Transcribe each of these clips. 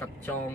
กับชอง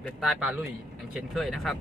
เด็ดใต้ปลาลุยอย่างเช่นเคยนะครับ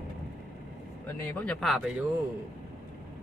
วันนี้ผมจะพาไปดู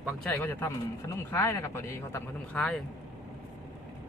บางชัยเขาจะทำขนมคล้ายนะครับพอดีเขาทำขนมคล้าย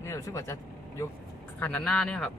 เนี่ยรู้สึกว่าจะยู่คันนานาเนี่ยครับ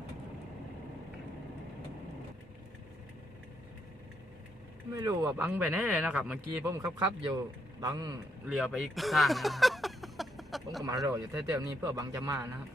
ไม่รู้ว่าบังไปแน่นะครับเมื่อกี้ผมขับขับๆอยู่บังเลี้ยวไปอีกข้างนะครับผมก็มารออยู่แถวๆนี้เพื่อบังจะมานะครับ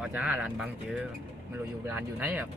พอจะหาร้านบังเจอไม่รู้อยู่ร้านอยู่ไหนครับ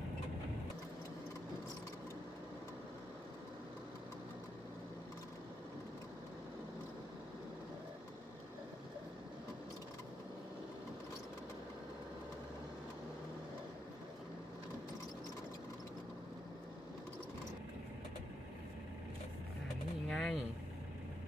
นี่ไง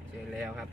เจอแล้วครับ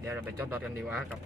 เดี๋ยวเราไปจอดรถกันดีกว่าครับ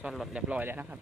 จอดรถเรียบร้อยแล้วนะครับ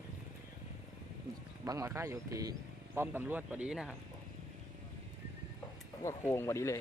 บังมาค่าอยู่ที่ป้อมตำรวจพอดีนะครับ ว่าโค้งพอดีเลย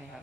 นี่ครับ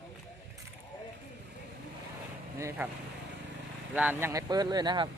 นี่ครับร้านยังไม่เปิดเลยนะครับ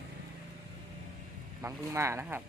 บังพิ่งมานะครับ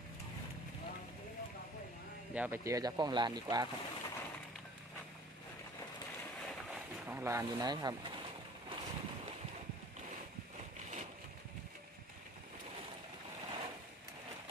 เดี๋ยวไปเจอเจ้าของร้านดีกว่าครับเจ้าของร้านอยู่ไหนครับ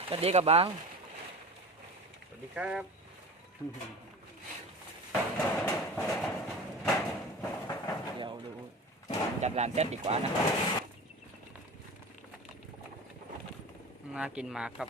สวัสดีครับบังสวัสดีครับ เดี๋ยวดูจัดร้านเซ็ตดีกว่านะครับน่ากินมากครับ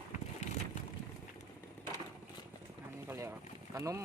อันนี้เขาเรียกว่าขนม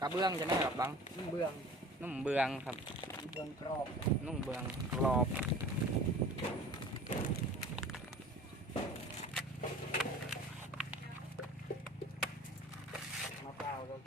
กระเบื้องใช่ไหมครับบังเบื้องนุ่มเบืองครับเบื้องกรอบนุ่มเบืองกรอบ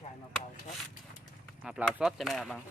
มะพร้าวเราใช้มะพร้าวครับมะพร้าวสดใช่ไหมครับบัง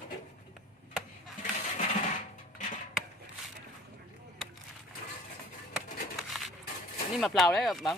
นี่มะพร้าวอะไรครับบัง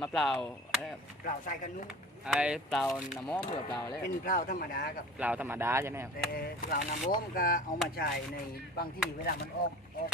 มะพร้าวอะไรครับเปล่าใส่กันนุ้งไอ้เปล่าน้ำมอมหรือเปล่าอะไรเป็นเปล่าธรรมดาครับ เปล่าธรรมดาใช่ไหมครับแต่เปล่าน้ำม้อมก็เอามาใช้ในบางที่เวลามันออกออก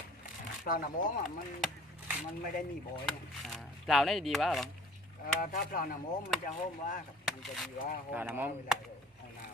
เปล่าน้ำม้อมอะมันมันไม่ได้มีบ่อยเนี่ยอ่าเปล่านี่ดีวะบังเอ่อถ้าเปล่าน้ำม้อมมันจะห้อมว่าครับมัน จะดีว่าห้อมเปล่าน้ำม้อมเวลาเราเอาน้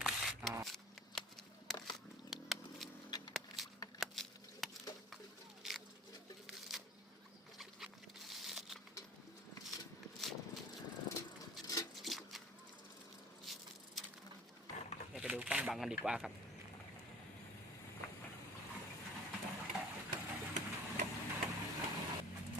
เดี๋ยวไปดูฟังบังกันดีกว่าครับ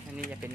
อันนี้จะเป็น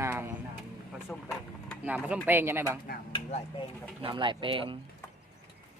น้ำน้ำผสมแป้ง น้ำผสมแป้งใช่ไหมบังน้ำลายแป้งครับน้ำลายแป้ง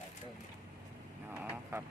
ลายแป้งอ๋อครับ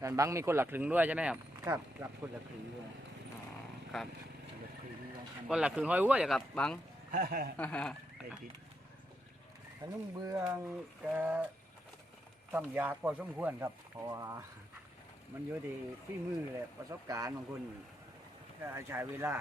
ด้านบังมีคนหลักครึ่งด้วยใช่ไหมครับครับรับคนละครึ่งด้วยอ๋อครับคนละครึ่งด้วยคนหลักครึ่งห้อยวัวอย่าครับบังไอ้ติดขนมเบืองก็ทำยากพอสมควรครับเพราะว่ามันอยู่ที่ฝีมือและประสบการณ์ของคุณถ้าใช้เวลา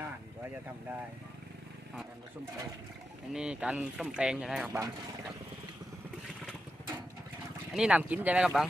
นานกว่าจะทำได้อ่า การผสมแป้งอันนี้การส้มแป้งใช่ไหมครับบังอันนี้น้ำกินใช่ไหมครับบัง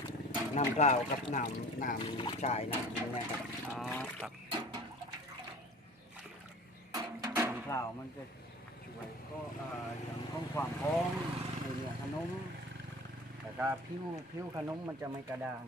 น้ำเปล่ากับน้ำน้ำชายน้ำนี่นะครับอ๋อครับน้ำเปล่ามันจะช่วยก็เอ่อเรื่องของความหอมในเนื้อขนมแต่ก็ผิวผิวขนมมันจะไม่กระด้าง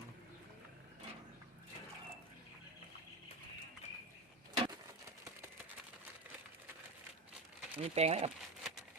อันนี้แป้งอะไรครับ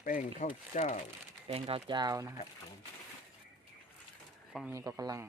แป้งข้าวเจ้าแป้งข้าวเจ้านะครับฝั่งนี้ก็กำลัง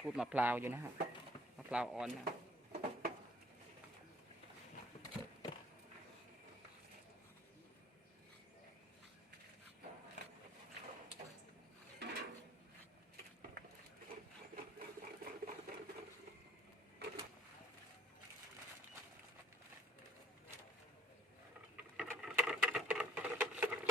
พูดมะพร้าวอยู่นะครับมะพร้าวอ่อนนะครับ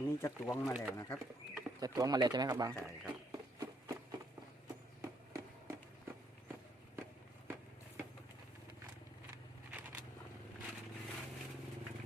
อันนี้จะตวงมาแล้วนะครับจะตวงมาแล้วใช่ไหมครับบังใช่ครับ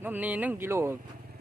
นมนี่หนึ่งกิโล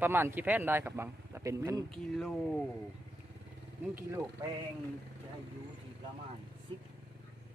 ประมาณกี่แผ่นได้ครับบังเป็นหขนนึ่งมกิโลหนึ่งกิโลแป้งจะอยู่ที่ประมาณสิบ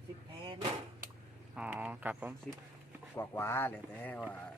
สิบแผ่นอ๋อครับผมกว่ากว่าๆเลยแต่ว่าเรา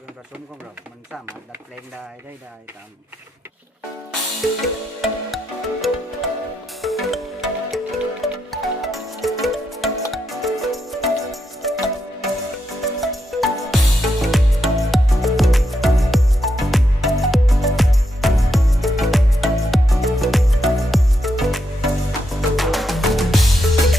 ส่วนผสมของเรา มันสามารถดัดแปลงได้ได้ได้ตาม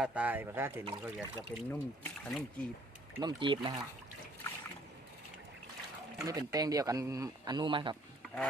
าภาษาใต้ภาษาเทนเขาอยากจะเป็นนุ่มขนมจีบขนมจีบนะฮะอันนี้เป็นแป้งเดียวกันอันนู้นไหมครับอ่า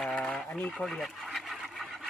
อันนี้เขาเรียก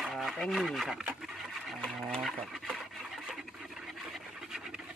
อ่าแป้งหมี่ครับอ๋อครับ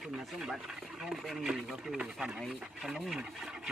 คุณสมบัติของแป้งหมี่ก็คือทำให้ขนม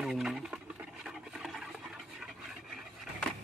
นุ่ม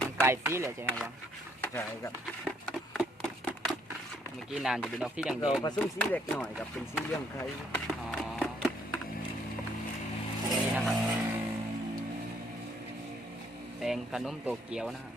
มันไก่สีเลยใช่ไหมครับใช่ครับเมื่อกี้นานจะเป็นออกสีแดงเราๆผสมสีเล็กหน่อยกับเป็นสีเหลืองไข่อ๋อนี่นะครับแป้งขนมโตเกียวนะครับ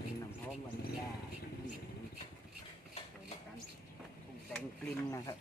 เป็นน้ำหอมวานิลลาน้ำเหลืองโดยการปรุงแต่งกลิ่นนะครับ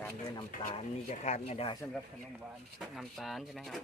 ตาม ด้วยน้ำตาลนี่จะขาดไม่ได้สำหรับขนมหวานน้ำตาลใช่ไหมครับ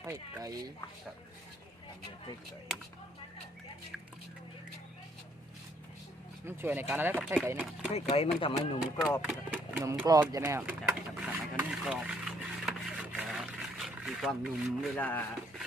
ไข่ไก่ครับตามด้วยพริกไก่มันช่วยในการอะไรกับไข่ไก่เนี่ยไข่ไก่มันทำให้หนุ่มกรอบครับนมกรอบใช่ไหมครับใช่ครับทำให้ขนมกรอบ มีความนุ่มเวลา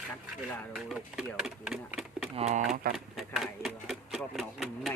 กัดเวลาเราเราเคี่ยวถึงเนี่ยอ๋อครับคล้ายๆว่ากรอบนอกนุ่มใน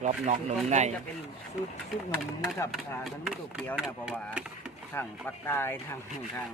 กรอบนอกหนุ่มในจะเป็นซุปซุปนมนะครับอ่าขนมตัวเกียวเนี่ยเพราะว่าทางปักใต้ทางทาง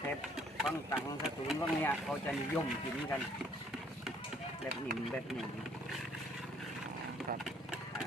เทปฟังตังสตูลบางเนี่ยเขาจะนิยมกินกันแบบหนิ่มแบบหนิ่มครับอ่า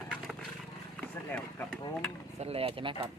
เสร็จแล้วกับผมเสร็จแล้วใช่ไหมครับ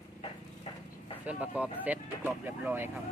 ส่วนประกอบเสร็จประกอบเรียบร้อยครับ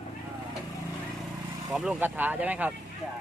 พร้อมลงกระทะใช่ไหมครับจะ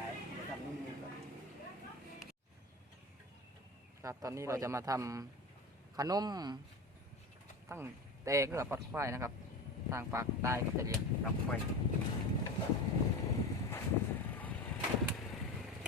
ทำนุ่มกับครับตอนนี้เราจะมาทำขนมตั้งเตะกับปัดควายนะครับ ทางปากใต้ก็จะเรียกกับไฟ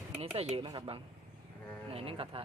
อันนี้ใส่เยอะไหมครับบางอ่าในนึ่งกระทะ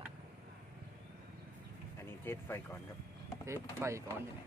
อันนี้เทสไฟก่อนครับเทไฟก่อนใช่ไหม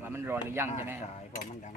ว่ามันร้อนหรือยังใช่ไหมใช่พอมันดัง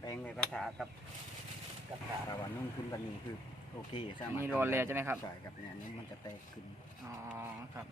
แปลงในภาษากับกับถาระหว่างนุ่มขึ้นบันนี้คือโอเคสาอันมารถนี้ร้อนแล้วใช่ไหมครับใช่ครับเนี่ยอันนี้มันจะแตกขึ้นอ๋อครับ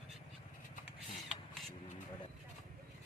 ดูมันก็ได้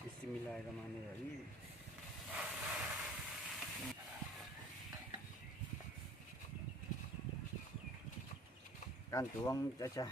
บิสมิลลาฮิรเราะห์มานิรเราะฮีม การตวงจะใช้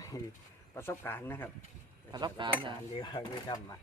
ประสบการณ์นะครับประสบการณ์ปะสบเดียวคือทำมา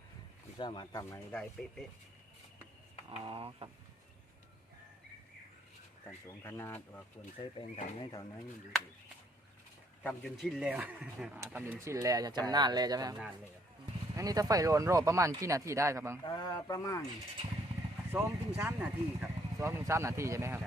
มันสามารถทำให้ได้เป๊ะ อ๋อครับๆการตวงขนาดว่าควรใช้แปลงทำให้เท่านั้นดูสิทำจนชินแล้วอ่าทำเป็นชิ้นแล้วจะจำนานแล้วใช่ไหมครับ จำนานแล้วอันนี้ถ้าไฟร้อนรอบประมาณกี่นาทีได้ครับบางเอ่อประมาณสองถึงสามนาทีครับสองถึงสามนาทีใช่ไหมครับ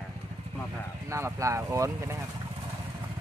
มะพร้าว หน้ามะพร้าวอ่อนใช่ไหมครับ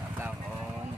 มะพร้าวอ่อน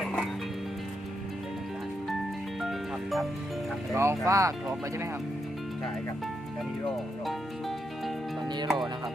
กันมาใส่น้ำตาลครับครับครับรอฟ้ากรอบไปใช่ไหมครับ ใช่ครับจะมีรอรอตอนนี้รอนะครับ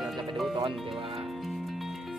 เราจะไปดูตอนที่ว่า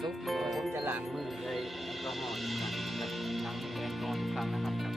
ซุปโดยผมจะล้างมือเลยแอลกอฮอล์ก่อนแบบล้างมือแอลกอฮอล์ทุกครั้งนะครับครับ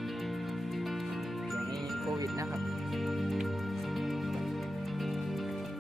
อย่างนี้โควิดนะครับ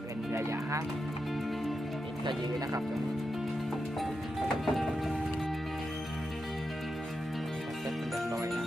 เป็นระยะห่างนิดจะยืนนะครับตรงนี้ เ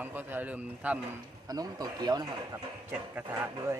บางก็จะเริ่มทำขนมโตเกียวนะครับครับเจ็ดกระทะด้วย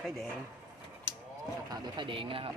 ไข่แดงสถานด้วยไข่แดงนะครับ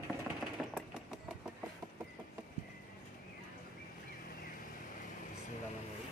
ซื้อเรามาเลย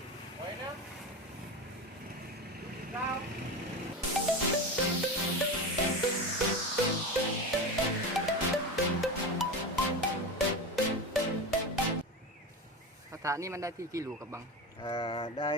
กระทะนี่มันได้ที่กี่ลูกกับบางเอ่อได้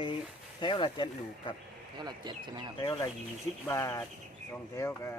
แถวละเจ็ดลูกครับแค่ละเจ็ดใช่ไหมครับแถวละยี่สิบบาทสองแถวก็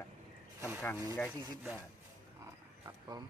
ทำครั้งหนึ่งได้สี่สิบบาทอ่าครับผม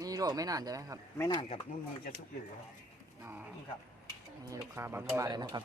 นี่โรคไม่นานใช่ไหมครับไม่นานกับนุ่มนี้จะสุกอยู่ครับอ๋อครับนี่ลูกค้าบางก็มาเลยนะครับ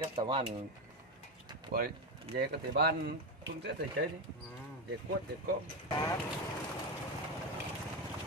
nhất tờ ban vậy về có thể ban không sẽ thể chơi đi อืม để quất để có ครับ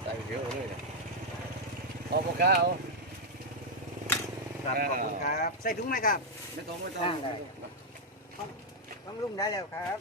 tại vì thiếu rồi này có có cao ครับขอบคุณครับ ใส่ถุงไหมครับ mới có mới À, to đây. ต้องลุงได้แล้วครับ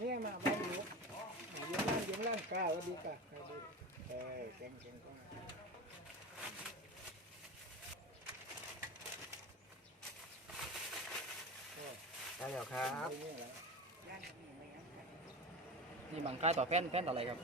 นี่มาไม่รู้เยี่ยมล่างเยี่ยมล่างกล้าวัดีกะเออเก่งเก่งก็ได้แล้วครับ นี่บางค่ายต่อแป้นแป้นต่ออะไรครับ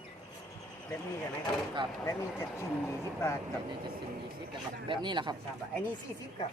แบบนี้กันไหมครับครับแบบนี้จะกินยี่สิบบาทแบบนี้จะสินยี่สิบนะครับแบบนี้แหละครับ สามบาทอันนี้สี่สิบครับ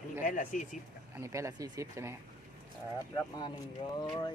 อันนี้แค่ละสี่สิบครับอันนี้แป้นละสี่สิบใช่ไหมครับครับรับมาหนึ่งร้อย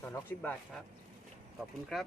ต่อล็อกสิบบาทครับ ขอบคุณครับ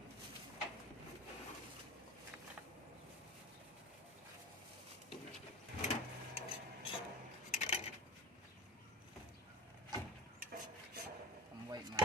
ผมไว้มา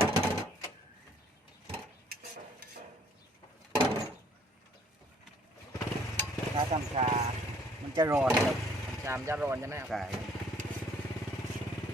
ถ้าทำชา มันจะร้อนครับชามจะร้อนใช่ไหมครับ ใช่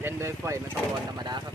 เล่นด้วยไฟมันต้องร้อนธรรมดาครับ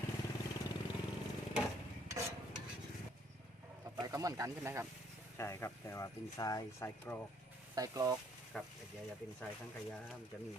ต่อไปก็เหมือนกันใช่ไหมครับ ใช่ครับ แต่ว่าเป็นทรายทรายกรอกใส่กรอกครับแต่เดี๋ยวจะเป็นทรายสังขยามันจะมี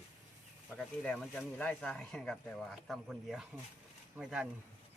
ปกติแล้วมันจะมีไล่ทรายนะครับ แต่ว่าทำคนเดียว ไม่ทัน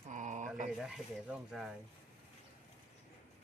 อ๋อก็คเลรับยได้แต่ร่องทราย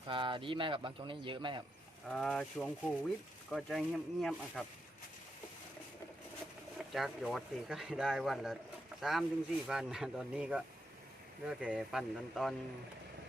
ค่าดีไหมครับบางช่วงนี้เยอะไหมครับอ่า ช่วงโควิดก็จะเงียบๆอะครับ จากยอดที่ก็ได้วันละสามถึงสี่พันตอนนี้ก็เหลือกแค่พันตอนตอน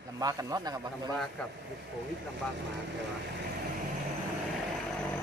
ลำบากกันหมดนะครับบางช่วงลำนี้บากกับยุคโควิดลำบากมากเลยว่า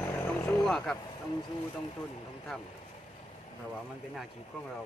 แต่ต้องสู้อะครับต้องสู้ต้องทนต้องทำเพราะว่ามันเป็นอาชีพของเรา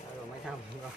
ถ้าเราไม่ทำก็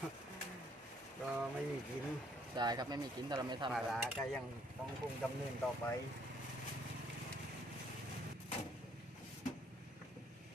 ก็ไม่มีกิน ใช่ครับไม่มีกินแต่เราไม่ทำภาคระรับก็ยังต้องคงดำเนินต่อไป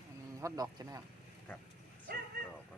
อันนี้ฮอตดอกใช่ไหมครับก็ก็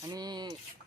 อันนี้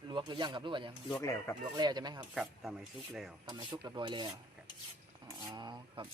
ลวกหรือยังครับหรือว่ายังลวกแล้วครับลวกแล้วใช่ไหมครับกับทำให้สุกแล้ว ทำให้ชุกเรียบร้อยแล้วครับ อ๋อครับ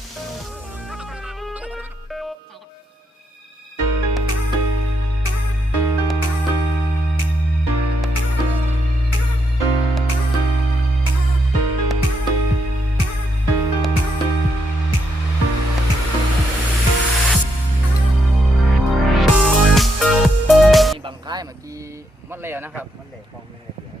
แล้วนะครับมันแหลกฟองไม่ละเอียด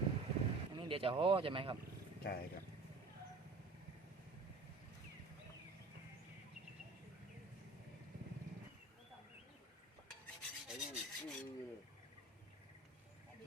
อันนี้เดี๋ยวจะห่อใช่ไหมครับใช่ครับ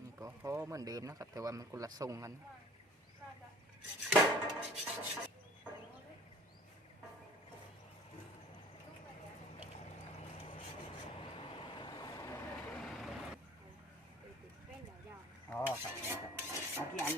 นี่ก็ห่อเหมือนเดิมนะครับ แต่ว่ามันคนละทรงกัน อ๋อครับครับเอาที่อัน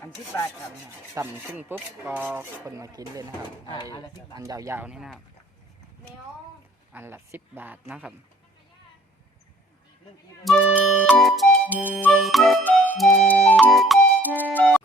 อันสิบบาทครับต่ำซึ่งปุ๊บก็คนมากินเลยนะครับไออ่าอันละ10บาทอันยาวๆนี่นะครับ อันละสิบบาทนะครับ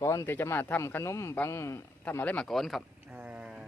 ก่อนที่จะมาทำขนมบางทำอะไรมาก่อนครับเอ่อ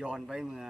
ย้อนไปเมื่อ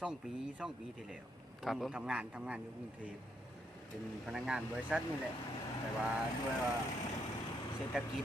สองปีสองปีที่แล้วครับผม ทำงานทำงานอยู่กรุงเทพ เป็นพนักงานบริษัทนี่แหละ แต่ว่าด้วยว่าเศรษฐกิจ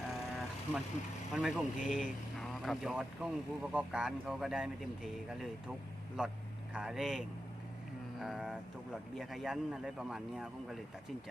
เอ่อมันมันไม่คงที่อ๋อคมัรับนยอดของผู้ประกอบการเขาก็ได้ไม่เต็มทีก็เลยทุกหลอดขาเร่งอืมเอ่อทุกหลอดเบียร์ขยันอะไรประมาณเนี้ยผมก็เลยตัดสินใจ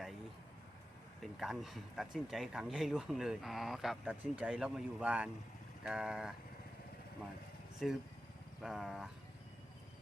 เป็นการตัดสินใจครั้งใหญ่หลวงเลยอ๋อครับตัดสินใจเรามาอยู่บ้านก็มาซื้อเอ่อ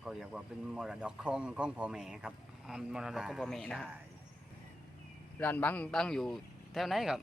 ก็เรียกว่าเป็นมรดกของของพ่อแม่ครับ อ๋อมรดกก็บ่มีนะคใช่รับร้านบังตั้งอยู่แถวไหนครับ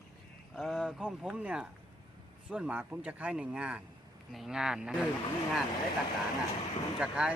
เอ่อของผมเนี่ยส่วนมากผมจะขายในงานในงานนะคคืรับอมีงานอะไรต่างๆอะผมจะขาย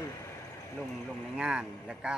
ลงลงในงานแล้วก็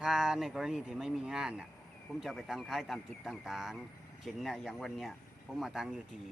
ถ้าในกรณีที่ไม่มีงานอะผมจะไปตั้งขายตามจุดต่างๆเช่นเนี่ยอย่างวันเนี้ยผมมาตั้งอยู่ที่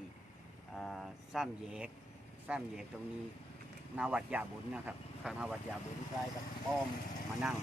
เอ่อซ้ำแยกซ้ำแยกตรงนี้นาวัดยาบุญนะครับครับนาวัดยาบุญใกล้กับอ้อมมานั่ง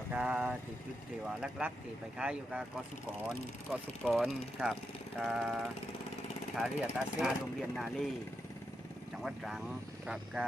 แล้วก็ติดจุดที่ว่าลักๆที่ไปขายอยู่กับกสุกรก็สุกรครับก็ทาเรียตาเซ่โรงเรียนนาลีจังหวัดตรังครับก็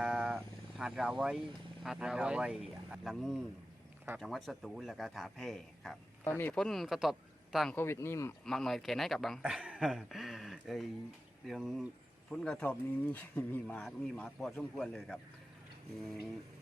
หาดราไว้หาดหาดราราไว้ไว้ละงูครับจังหวัดสตูลแล้วก็ถาแพร่ครับก็มีผลกระทบทางโควิดนี่มากหน่อยแค่ไหนกับบังเอ้ยเรื่องผลกระทบนี่มีมีหมากมีหมากพอสมควรเลยครับมีเอ่อ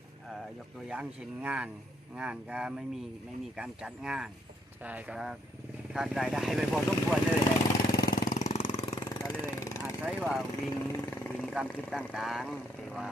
ยกตัวอย่างเช่นงาน งานก็ไม่มีไม่มีการจัดงานใช่คก็รับขาดรายได้ไปพอสมควรเลยแหละก็เลยอาศัยว่าวิ่งวิ่งตามจุดต่างๆที่ว่า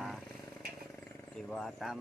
ที่ว่าตาม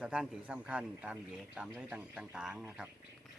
สถานที่สำคัญตามแยกตามเลยต่างๆนะครับ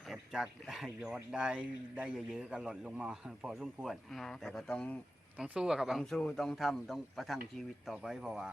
เก็บจากยอดได้ได้เยอะๆก็ลดลงมาพอสมควรอ๋อแต่ก็ต้องต้องสู้อะครับต้บัองงสู้ต้องทำต้องประทังชีวิตต่อไปเพราะว่า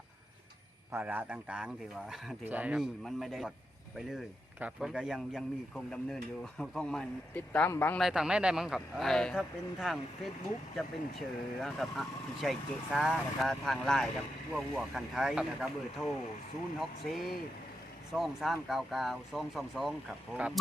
ภาระต่างๆที่ว่าที่ว่าใช่ครับ มีมันไม่ได้ลดไปเลยครับผมันมก็ยังยังมีคงดำเนินอยู่ ของมันติดตามบังได้ทางไหนได้มั้งครับเอ่ไอ้อถ้าเป็นทาง Facebook จะเป็นเชื่อนะครับอะพี่ชัยเจซ่าแล้วก็ทางไลน์ครับวัววัวกันไทยนะครับเบอร์โทร0 6 4 2 3 9 9 2 2 2ครับผม ครับ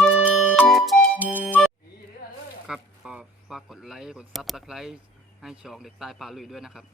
ครับก็ฝากกดไลค์กดซับสไครต์ให้ช่องเด็กใต้ป่าลุยด้วยนะครับ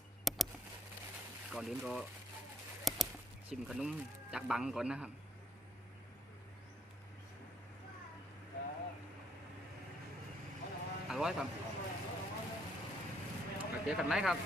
ก่อนอื่นก็ ชิมขนมจากบังก่อนนะครับอร่อยครับโอเคกันไหมครับ